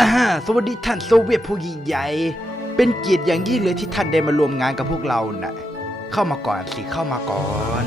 อ่าสวัสดีท่านโซเวียตผู้ยิ่งใหญ่ เป็นเกียรติอย่างยิ่งเลยที่ท่านได้มารวมงานกับพวกเราน่ะเข้ามาก่อนสิเข้ามาก่อน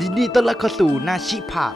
ยินดีต้อนรับเข้าสู่นาชิภา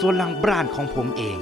ส่วนหลังบ้านของผมเอง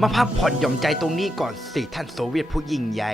มาพักผ่อนหย่อมใจตรงนี้ก่อนสิท่านโซเวียตผู้ยิ่งใหญ่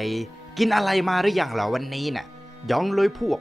กินอะไรมาหรือยังเหรอวันนี้น่ะยองเลยพวก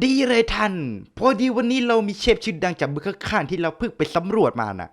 ดีเลยท่านพอดีวันนี้เรามีเชฟชื่อดังจากเมืองข้างๆที่เราเพิ่งไปสำรวจมาน่ะ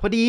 พอดี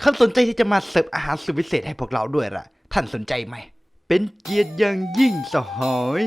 เขาสนใจที่จะมาเสิร์ฟอาหารสุดพิเศษให้พวกเราด้วยล่ะ ท่านสนใจไหม เป็นเกียรติอย่างยิ่งสหาย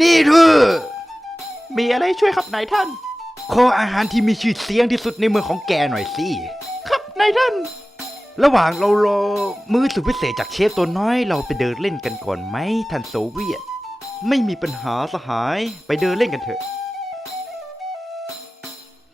นี่เธอมีอะไรช่วยครับนายท่าน ขออาหารที่มีชื่อเสียงที่สุดในเมืองของแกหน่อยสิ ครับนายท่าน ระหว่างเรารอมื้อสุดพิเศษจากเชฟตัวน้อย เราไปเดินเล่นกันก่อนไหมท่านโซเวียต ไม่มีปัญหาสหายไปเดินเล่นกันเถอะ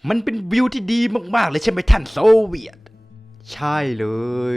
มันเป็นวิวที่ดีมากๆเลยใช่ไหมท่านโซเวียต ใช่เล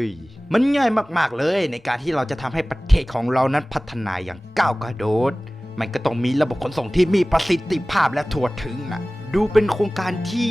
ย มันง่ายมากๆเลยในการที่เราจะทำให้ประเทศของเรานั้นพัฒนาอย่างก้าวกระโดด มันก็ต้องมีระบบขนส่งที่มีประสิทธิภาพและทั่วถึงอะ ดูเป็นโครงการที่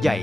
ใหญ่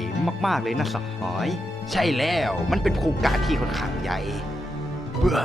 มากๆเลยนะสหาย ใช่แล้ว มันเป็นโครงการที่ค่อนข้างใหญ่เบื่อ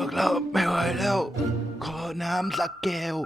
วกเราไม่ไหวแล้ว ขอน้ำสักแก้ว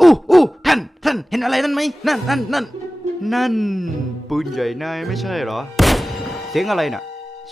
อู้อู้ท่านท่านเห็นอะไรนั่นไหมนั่นนั่นนั่นนั่น ปืนใหญ่นายไม่ใช่เหรอ เสียงอะไรน่ะ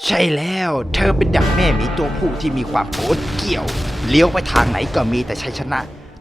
ใช่แล้ว เธอเป็นดักแม่หมีตัวผู้ที่มีความโกรธเกี่ยว เลี้ยวไปทางไหนก็มีแต่ชัยชนะ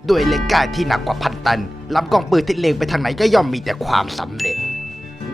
ด้วยเหล็กกล้าที่หนักกว่าพันตันลำกล้องปืนที่เล็งไปทางไหนก็ย่อมมีแต่ความสำเร็จ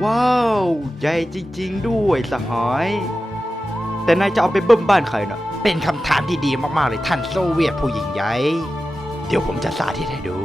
ว้าว ใหญ่จริง ๆ ด้วยสหาย แต่นายจะเอาไปเบิ่มบ้านใครน่ะ เป็นคำถามที่ดีมากๆเลยท่านโซเวียตผู้ยิ่งใหญ่เดี๋ยวผมจะสาธิตให้ดู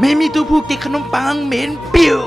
ไม่มีตัวผู้ติดขนมปังเหม็นปิว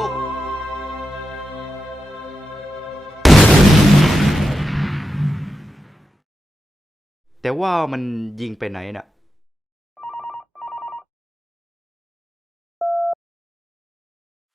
แต่ว่ามันยิงไปไหนน่ะ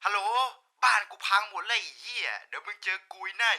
ฮัลโหล บ้านกูพังหมดเลยเหี้ย เดี๋ยวมึงเจอกุยหน้า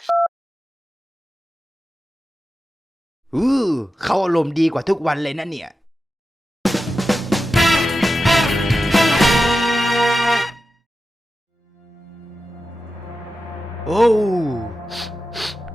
เขาอารมณ์ดีกว่าทุกวันเลยนะเนี่ย โอ้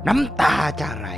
น้ำตาจะไหล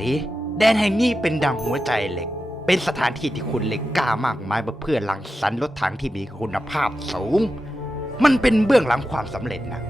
แดนแห่งนี้เป็นดังหัวใจเหล็ก เป็นสถานที่ที่คุณเหล็กกล้ามากมายมาเพื่อลังสรรรถถังที่มีคุณภาพสูง มันเป็นเบื้องหลังความสำเร็จนะ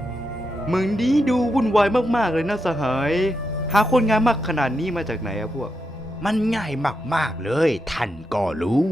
เมืองนี้ดูวุ่นวายมากๆเลยนะสหาย หาคนงานมากขนาดนี้มาจากไหนอะพวก มันง่ายมากๆเลย ท่านก็รู้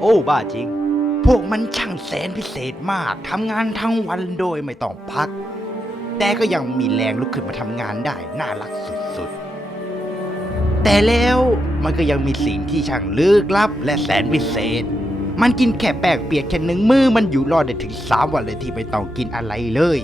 โอ้บ้าจริง พวกมันช่างแสนพิเศษมากทำงานทั้งวันโดยไม่ต้องพัก แต่ก็ยังมีแรงลุกขึ้นมาทำงานได้ น่ารักสุดๆ แต่แล้วมันก็ยังมีสิ่งที่ช่างลึกลับ และแสนพิเศษ มันกินแค่แป้งเปียกแค่หนึ่งมือมันอยู่รอดได้ถึงสามวันเลยที่ไม่ต้องกินอะไรเลย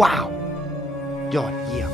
ว้าว ยอดเยี่ยม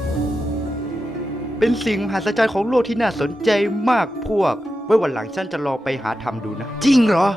เป็นสิ่งมหัศจรรย์ของโลกที่น่าสนใจมากพวก ไว้วันหลังฉันจะลองไปหาทำดูนะ จริงเหรอ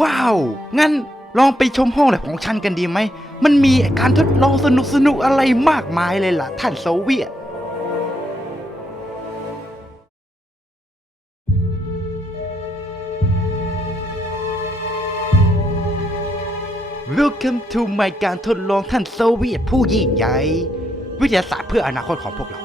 ว้าว งั้นลองไปชมห้องแลบของฉันกันดีไหม มันมีการทดลองสนุกสนุกอะไรมากมายเลยล่ะ ท่านโซเวียต Welcome to my การทดลองท่านโซเวียตผู้ยิ่งใหญ่ วิทยาศาสตร์เพื่ออนาคตของพวกเรา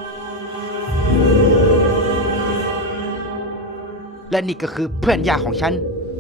และนี่ก็คือเพื่อนยากของฉัน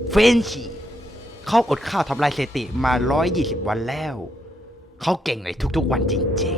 เฟรนชีเขาอดข้าวทำลายสถิติมา 120 วันแล้ว เขาเก่งในทุกๆวันจริง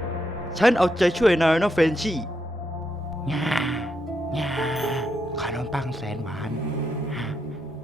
ๆ ฉันเอาใจช่วยนายนะเฟรนชี่งาง่าขนมปังแสนหวานฮ่า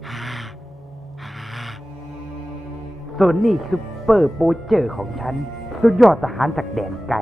ฮ่าฮ่าส่วนนี่ซุปเปอร์โปเจอร์ของฉัน สุดยอดทหารจากแดนไกล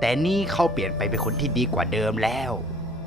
แต่นี่เขาเปลี่ยนไปเป็นคนที่ดีกว่าเดิมแล้ว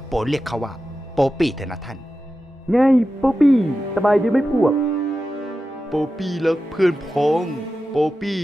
โปรดเรียกเขาว่า โปปี้เถอะนะท่าน ไงโปปี้สบายดีไหมพวก โปปี้รักเพื่อนพ้อง โปปี้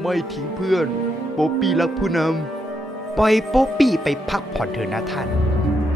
ไม่ทิ้งเพื่อน โปปี้รักผู้นำปล่อยโปปี้ไปพักผ่อนเถอะนะท่าน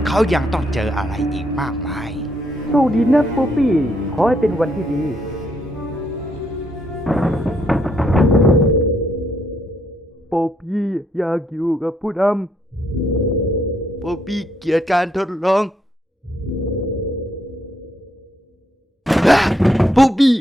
เขายังต้องเจออะไรอีกมากมาย โชคดีนะโปปี้ ขอให้เป็นวันที่ดีโปปี้อยากอยู่กับผู้นำ โปปี้เกลียดการทดลอง ปปี้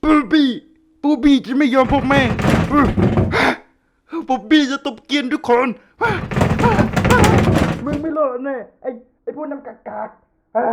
โปปี้โปปี้จะไม่ยอมพวกแม่งบ๊อบบี้จะตบเกียนทุกคน มึงไม่รอดแน่ไอ้ไอ้พวกน้ำกากากอ่า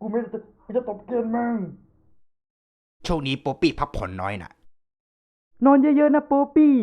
กูไม่จะกูจะตบเกลียนมึงช่วงนี้ป๊อปปี้พักผ่อนน้อยน่ะ นอนเยอะๆนะโปปี้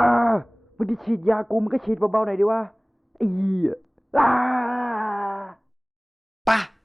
อ่ามึงจะฉีดยากูมึงก็ฉีดเบาๆหน่อยดิวะไอ้เหี้ยอ่าป่ะ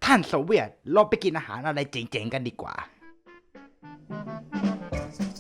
ท่านโซเวียตเราไปกินอาหารอะไรเจ๋งๆกันดีกว่า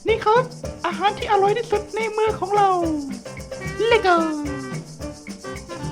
นี่ครับ อาหารที่อร่อยที่สุดในเมืองของเรา เลโก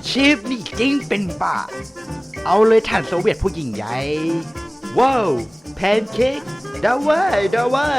เชฟนี่จริงเป็นบ้า เอาเลยท่านโซเวียตผู้ยิ่งใหญ่ ว้าว แพนเค้กดาไว้ดาไว้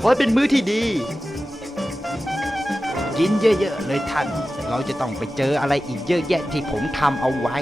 ขอให้เป็นมื้อที่ดี กินเยอะๆเลยท่าน เราจะต้องไปเจออะไรอีกเยอะแยะที่ผมทำเอาไว้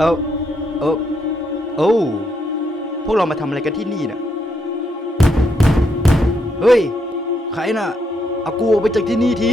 เออเออโอ้พวกเรามาทำอะไรกันที่นี่น่ะ เฮ้ย ใครน่ะ เอากูออกไปจากที่นี่ที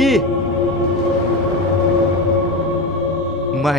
ไม่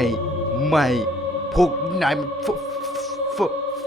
ไม่ พวกนายมันฟฟ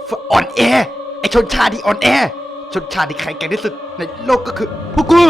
ฟอ่อนแอ ไอชนชาติที่อ่อนแอ ชนชาติที่แข็งแกร่งที่สุดในโลกก็คือ พวกกู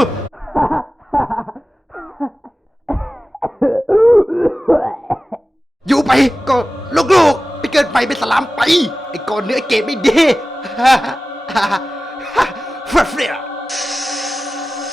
ไปไอ้ก้อนเนื้อไอ้เกมไม่ดีฟรเฟร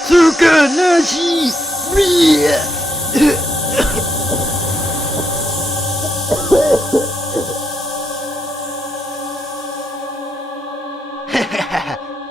สุกานาชีเบีย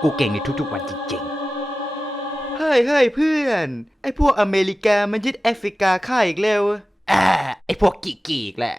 กูเก่งในทุกๆวันจริงๆ เฮ้ยเฮ้ยเพื่อน ไอ้พวกอเมริกามันยึดแอฟริกาข้าอีกแล้วอ่าไอ้พวกกีกีอีกแหละ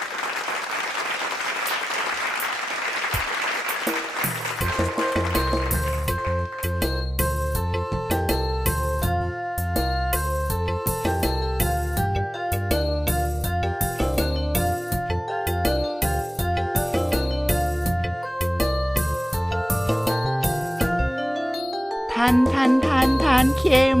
ท่านท่านท่านท่านเคิม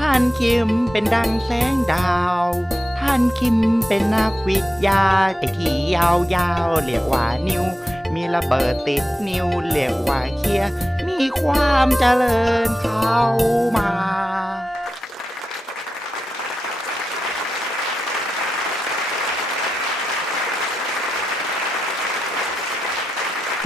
ท่านเคิมเป็นดังแสงดาวท่านคิมเป็นนักวิทยาไอ้ที่ยาวยาวเรียกว่านิวมีระเบิดติดนิวเรียกว่าเคียมีความเจริญเข้ามา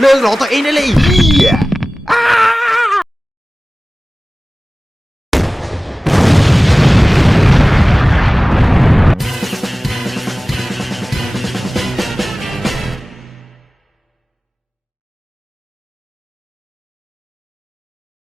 เลิกหลอกตัวเองได้เลยเฮีย